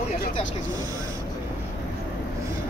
Aliás, até esqueci.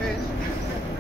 É.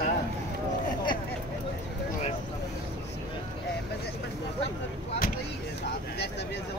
É, mas, estamos habituados a isso, sabe? Desta vez ele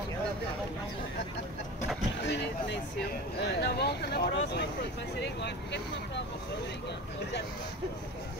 Nem, nem sempre. Na volta, na próxima, pronto, vai ser igual. Porquê que não prova?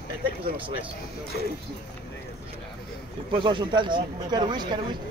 É, tem que fazer uma seleção. Depois ao juntar disse, quero isto, quero isto.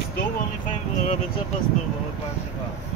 Stół, on i fajnie robię, trzeba stół, bo.